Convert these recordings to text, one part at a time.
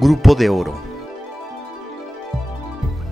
Grupo de Oro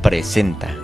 presenta.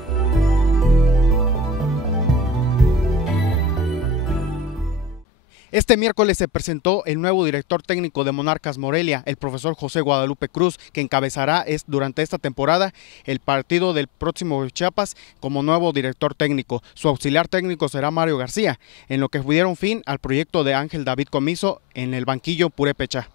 Este miércoles se presentó el nuevo director técnico de Monarcas Morelia, el profesor José Guadalupe Cruz, que encabezará es, durante esta temporada el partido del próximo Chiapas como nuevo director técnico. Su auxiliar técnico será Mario García, en lo que dieron fin al proyecto de Ángel David Comiso en el banquillo Purepecha.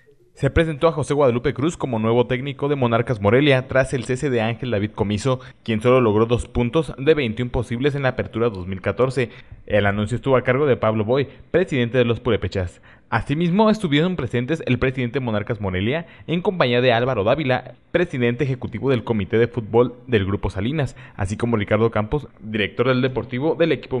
Se presentó a José Guadalupe Cruz como nuevo técnico de Monarcas Morelia tras el cese de Ángel David Comiso, quien solo logró dos puntos de 21 posibles en la apertura 2014. El anuncio estuvo a cargo de Pablo Boy, presidente de los Purepechas. Asimismo, estuvieron presentes el presidente de Monarcas Morelia en compañía de Álvaro Dávila, presidente ejecutivo del Comité de Fútbol del Grupo Salinas, así como Ricardo Campos, director del Deportivo del equipo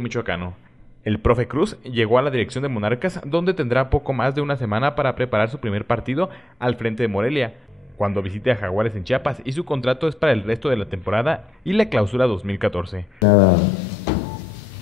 michoacano. El profe Cruz llegó a la dirección de Monarcas, donde tendrá poco más de una semana para preparar su primer partido al frente de Morelia, cuando visite a Jaguares en Chiapas y su contrato es para el resto de la temporada y la clausura 2014. Nada,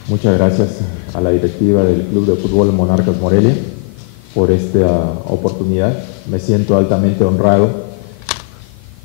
muchas gracias a la directiva del Club de Fútbol Monarcas Morelia por esta oportunidad. Me siento altamente honrado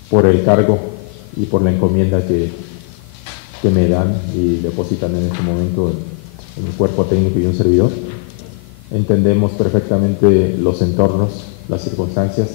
por el cargo y por la encomienda que, que me dan y depositan en este momento un cuerpo técnico y un servidor. Entendemos perfectamente los entornos, las circunstancias,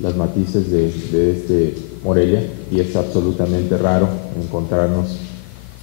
las matices de, este Morelia y es absolutamente raro encontrarnos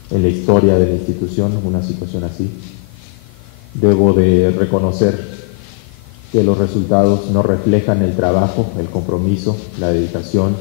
en la historia de la institución una situación así. Debo de reconocer que los resultados no reflejan el trabajo, el compromiso, la dedicación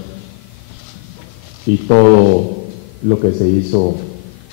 y todo lo que se hizo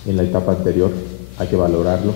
en la etapa anterior hay que valorarlo.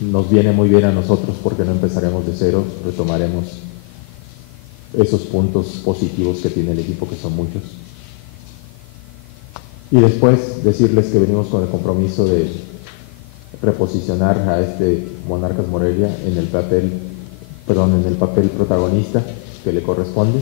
Nos viene muy bien a nosotros porque no empezaremos de cero, retomaremos esos puntos positivos que tiene el equipo, que son muchos. Y después decirles que venimos con el compromiso de reposicionar a este Monarcas Morelia en el papel, perdón, en el papel protagonista que le corresponde.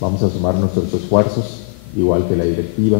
Vamos a sumar nuestros esfuerzos, igual que la directiva,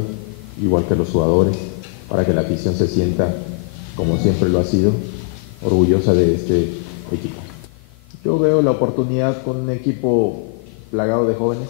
igual que los jugadores, para que la afición se sienta como siempre lo ha sido, orgullosa de este equipo. Yo veo la oportunidad con un equipo plagado de jóvenes,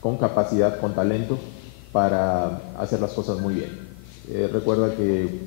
con capacidad, con talento, para hacer las cosas muy bien. Eh, recuerda que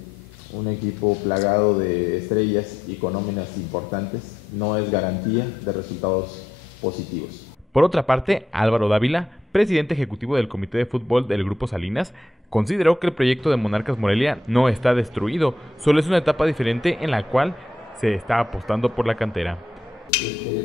un equipo plagado de estrellas y con nóminas importantes no es garantía de resultados positivos. Por otra parte, Álvaro Dávila, presidente ejecutivo del Comité de Fútbol del Grupo Salinas, consideró que el proyecto de Monarcas Morelia no está destruido, solo es una etapa diferente en la cual se está apostando por la cantera.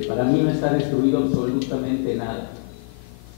Para mí no está destruido absolutamente nada.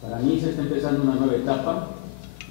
Para mí se está empezando una nueva etapa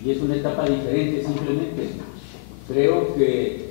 y es una etapa diferente simplemente. Creo que,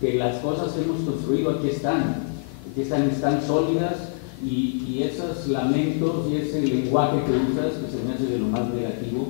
que las cosas que hemos construido aquí están, aquí están, están sólidas, y, esos lamentos y ese lenguaje que usas, que se me hace de lo más negativo,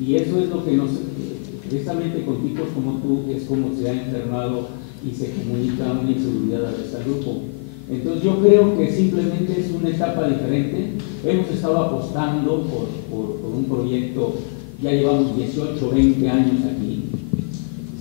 y eso es lo que nos, precisamente con tipos como tú, es como se ha enfermado y se comunica una inseguridad a este grupo. Entonces yo creo que simplemente es una etapa diferente. Hemos estado apostando por, por, por un proyecto, ya llevamos 18, 20 años aquí.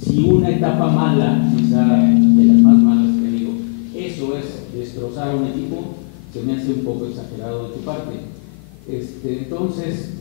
Si una etapa mala, quizá de las más malas que digo, eso es destrozar a un equipo, se me hace un poco exagerado de tu parte. Este, entonces,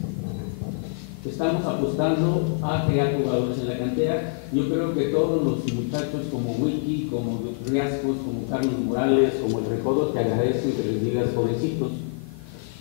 estamos apostando a crear jugadores en la cantera. Yo creo que todos los muchachos como Wiki, como Riascos, como Carlos Morales, como el Recodo, te agradecen que les digas jovencitos.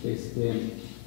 Este,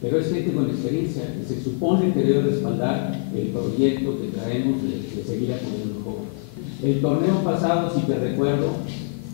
pero es gente con experiencia que se supone que debe respaldar el proyecto que traemos de, de seguir apoyando jóvenes. El torneo pasado, si te recuerdo,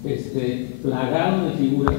este, plagado de figuras,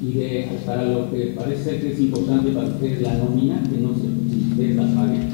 y de, para lo que parece que es importante para ustedes la nómina, que no sé si ustedes la paguen,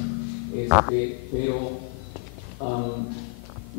este, pero um,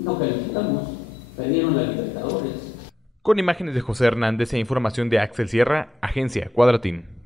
no calificamos, perdieron la Libertadores. Con imágenes de José Hernández e información de Axel Sierra, Agencia Cuadratín.